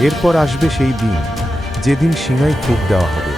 এরপর আসবে সেই দিন, যেদিন সিঙায় ফুক দেওয়া হবে।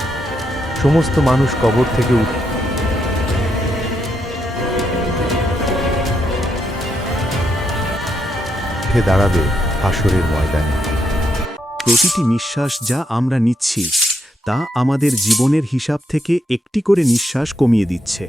সমস্ত মানুষ কবর থেকে উঠ। উঠে দাঁড়াবে হাসরের ময়দানে। প্রতিটি নিঃশ্বাস যা আমরা নিচ্ছি, তা আমাদের জীবনের হিসাব থেকে একটি করে নিঃশ্বাস কমিয়ে দিচ্ছে।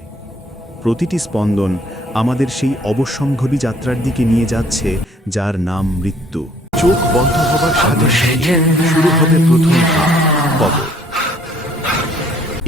প্রতিটি স্পন্দন আমাদের সেই অবসম্ভবী যাত্রার দিকে নিয়ে যাচ্ছে, যার নাম মৃত্যু। চোখ বন্ধ হবার সাথে সাথে শুরু হবে প্রথম ধাপ কবর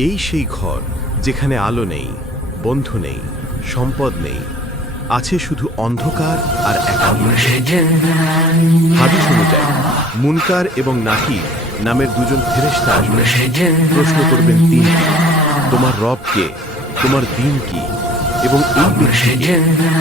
এই সেই ঘর যেখানে আলো নেই, বন্ধু নেই, সম্পদ নেই, আছে শুধু অন্ধকার আর হাদিস মুনকার এবং নাকি নামের দুজন ফেরেশতা আসবেন প্রশ্ন করবেন তিনটি তোমার রব কে, তোমার দিন কি, এবং এই ব্যক্তি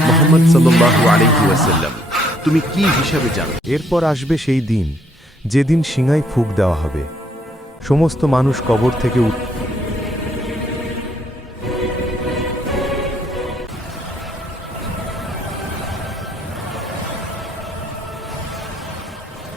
মোহাম্মদ সাল্লাল্লাহু আলাইহি ওয়াসাল্লাম। তুমি কি হিসাবে জানো? এরপর আসবে সেই দিন, যেদিন সিঙায় ফুক দেওয়া হবে। সমস্ত মানুষ কবর থেকে উঠ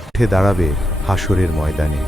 উঠে দাঁড়াবে হাসরের ময়দানে।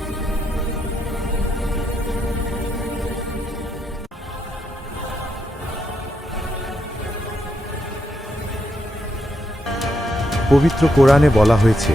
পবিত্র কোরআনে বলা হয়েছে,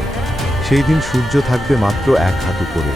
সেই দিন সূর্য থাকবে মাত্র এক হাঁটু করে।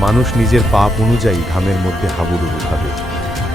মানুষ নিজের পাপ অনুযায়ী ঘামের মধ্যে হাবুডুবু খাবে।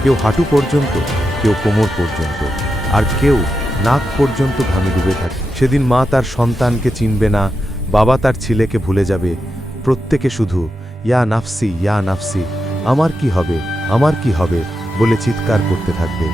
কেউ হাঁটু পর্যন্ত, কেউ কোমর পর্যন্ত, আর কেউ নাক পর্যন্ত ঘামে ডুবে থাকে। সেদিন মা তার সন্তানকে চিনবে না, বাবা তার ছেলেকে ভুলে যাবে। প্রত্যেকে শুধু, ইয়া নাফসি ইয়া নাফসি, আমার কি হবে, আমার কি হবে? বলে চিৎকার করতে থাকবে।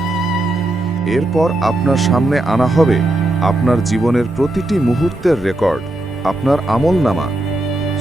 এরপর আপনার সামনে আনা হবে আপনার জীবনের প্রতিটি মুহূর্তের রেকর্ড আপনার আমল নামা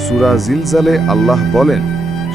সুরা জিলজালে আল্লাহ বলেন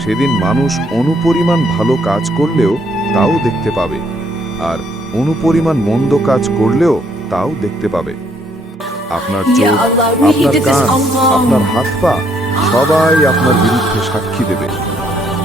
সেদিন মানুষ অনুপরিমাণ ভালো কাজ করলেও তাও দেখতে পাবে আর অনুপরিমাণ মন্দ কাজ করলেও তাও দেখতে পাবে। আপনার চোখ আপনার কান আপনার হাত পা সবাই আপনার বিরুদ্ধে সাক্ষী দেবে।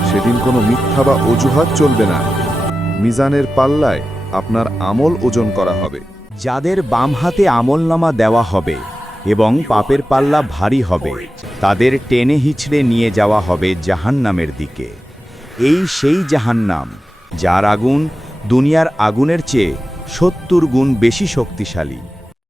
সেদিন কোনো মিথ্যা বা অজুহাত চলবে না। মিজানের পাল্লায় আপনার আমল ওজন করা হবে। যাদের বাম হাতে আমলনামা দেওয়া হবে এবং পাপের পাল্লা ভারী হবে, তাদের টেনে হিচড়ে নিয়ে যাওয়া হবে জাহান্নামের দিকে। এই সেই জাহান্নাম, যার আগুন দুনিয়ার আগুনের চেয়ে সত্তর গুণ বেশি শক্তিশালী।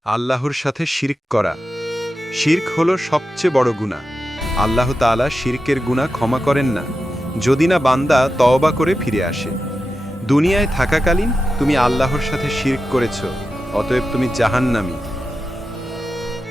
আল্লাহর সাথে শিরক করা। শির্ক হলো সবচেয়ে বড় গুনাহ। আল্লাহ তাআলা শিরকের গুনাহ ক্ষমা করেন না, যদি না বান্দা তওবা করে ফিরে আসে। দুনিয়ায় থাকাকালীন তুমি আল্লাহর সাথে শিরক করেছ। অতএব তুমি জাহান্নামী।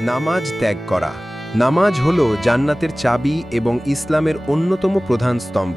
নামাজ ত্যাগ করা। নামাজ হলো জান্নাতের চাবি এবং ইসলামের অন্যতম প্রধান স্তম্ভ।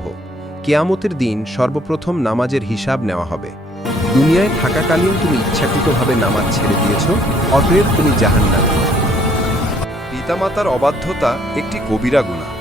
কেয়ামতের দিন সর্বপ্রথম নামাজের হিসাব নেওয়া হবে। দুনিয়ায় থাকাকালীন তুমি ইচ্ছাকৃতভাবে নামাজ ছেড়ে দিয়েছ, অতএব তুমি জাহান্নামী। পিতামাতার অবাধ্যতা একটি কবিরা গুনাহ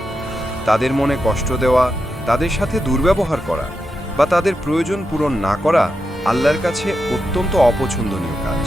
তাদের মনে কষ্ট দেওয়া, তাদের সাথে দুর্ব্যবহার করা বা তাদের প্রয়োজন পূরণ না করা আল্লাহর কাছে অত্যন্ত অপছন্দনীয় কাজ।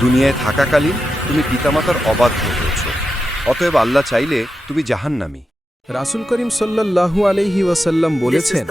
দুনিয়ায় থাকাকালীন তুমি পিতামাতার অবাধ্য হয়েছ। অতএব আল্লাহ চাইলে তুমি জাহান্নামী। রাসুল করিম সাল্লাল্লাহু আলাইহি ওয়াসাল্লাম বলেছেন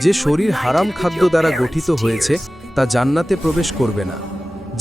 যে শরীর হারাম খাদ্য দ্বারা গঠিত হয়েছে তা জান্নাতে প্রবেশ করবে না।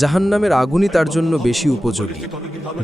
জাহান্নামের আগুনই তার জন্য বেশি উপযোগী।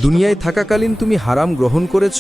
দুনিয়ায় থাকাকালীন তুমি হারাম গ্রহণ করেছ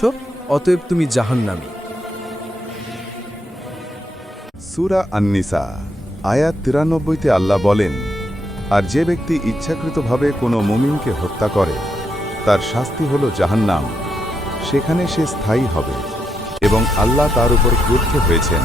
অতএব তুমি জাহান্নামী। সুরা আন্নিসা আয়াত তিরানব্বইতে আল্লাহ বলেন, আর যে ব্যক্তি ইচ্ছাকৃতভাবে কোনো মুমিনকে হত্যা করে, তার শাস্তি হল জাহান্নাম। সেখানে সে স্থায়ী হবে এবং আল্লাহ তার উপর ক্রুদ্ধ হয়েছেন।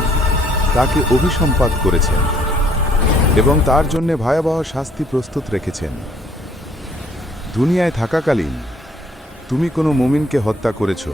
তাকে অভিসম্পাত করেছেন এবং তার জন্যে ভয়াবহ শাস্তি প্রস্তুত রেখেছেন। দুনিয়ায় থাকাকালীন তুমি কোনো মুমিনকে হত্যা করেছ,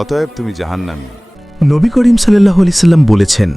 অতএব তুমি জাহান্নামী। নবী করিম সাল্লাহ আলিয়াল্লাম বলেছেন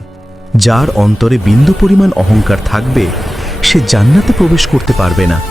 যার অন্তরে বিন্দু পরিমাণ অহংকার থাকবে, সে জান্নাতে প্রবেশ করতে পারবে না।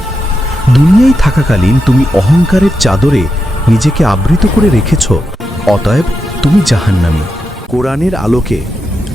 দুনিয়ায় থাকাকালীন তুমি অহংকারের চাদরে নিজেকে আবৃত করে রেখেছ, অতএব তুমি জাহান্নামী। কোরআনের আলোকে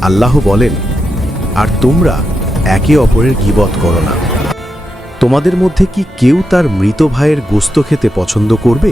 আল্লাহ বলেন, আর তোমরা একে অপরের গিবত করো না। তোমাদের মধ্যে কি কেউ তার মৃত ভাইয়ের গোস্ত খেতে পছন্দ করবে?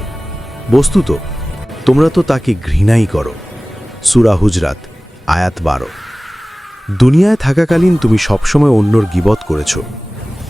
বস্তুত, তোমরা তো তাকে ঘৃণাই করো। সুরা হুজরাত, আয়াত বারো। দুনিয়ায় থাকাকালীন তুমি সবসময় অন্যর গিবত করেছ।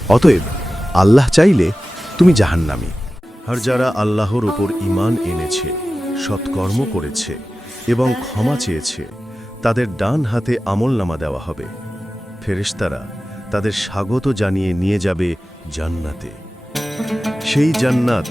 অতএব আল্লাহ চাইলে তুমি জাহান্নামী। আর যারা আল্লাহর উপর ঈমান এনেছে, সৎকর্ম করেছে এবং ক্ষমা চেয়েছে, তাদের ডান হাতে আমলনামা দেওয়া হবে। ফেরেশতারা তাদের স্বাগত জানিয়ে নিয়ে যাবে জান্নাতে। সেই জান্নাত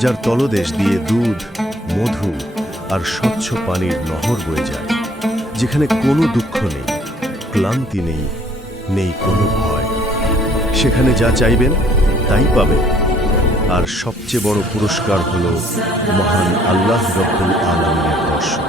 যার তলদেশ দিয়ে দুধ, মধু আর স্বচ্ছ পানির নহর বয়ে যায়, যেখানে কোনো দুঃখ নেই। ক্লান্তি নেই নেই কোনো ভয়। সেখানে যা চাইবেন, তাই পাবেন। আর সবচেয়ে বড় পুরস্কার হল মহান আল্লাহ রব্বুল আলমিনের দর্শন।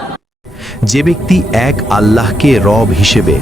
যে ব্যক্তি এক আল্লাহকে রব হিসেবে,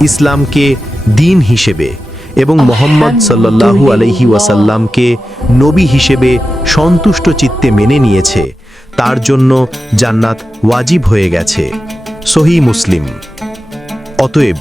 ইসলামকে দিন হিসেবে এবং মোহাম্মদ সাল্লাল্লাহু আলহি ওয়াসাল্লামকে নবী হিসেবে সন্তুষ্ট চিত্তে মেনে নিয়েছে, তার জন্য জান্নাত ওয়াজিব হয়ে গেছে। সহি মুসলিম। অতএব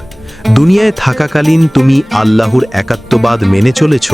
দুনিয়ায় থাকাকালীন তুমি আল্লাহর একাত্মবাদ মেনে চলেছ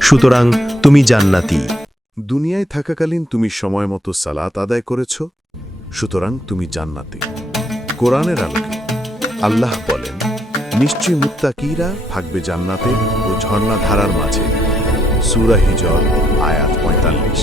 সুতরাং তুমি জান্নাতি। দুনিয়ায় থাকাকালীন তুমি সময় মতো সালাত আদায় করেছ সুতরাং তুমি জান্নাতি। কোরআনের আলোকে আল্লাহ বলেন নিশ্চয়ই মুত্তাকিরা থাকবে জান্নাতে ও ঝর্ণা ধারার মাঝে। সুরা হিজর আয়াত পঁয়তাল্লিশ।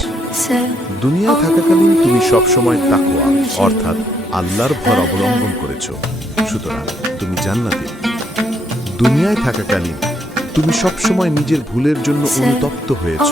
দুনিয়ায় থাকাকালীন তুমি সবসময় তাকোয়া অর্থাৎ আল্লাহর ভর অবলম্বন করেছ সুতরাং তুমি জান্নাতি। দুনিয়ায় থাকাকালীন তুমি সবসময় নিজের ভুলের জন্য অনুতপ্ত হয়েছ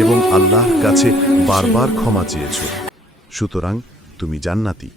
এবং আল্লাহর কাছে বারবার ক্ষমা চেয়েছ। সুতরাং তুমি জান্নাতি।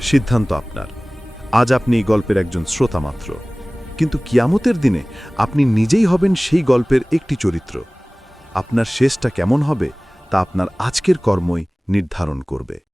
সিদ্ধান্ত আপনার। আজ আপনি এই গল্পের একজন শ্রোতা মাত্র। কিন্তু কিয়ামতের দিনে আপনি নিজেই হবেন সেই গল্পের একটি চরিত্র। আপনার শেষটা কেমন হবে তা আপনার আজকের কর্মই নির্ধারণ করবে।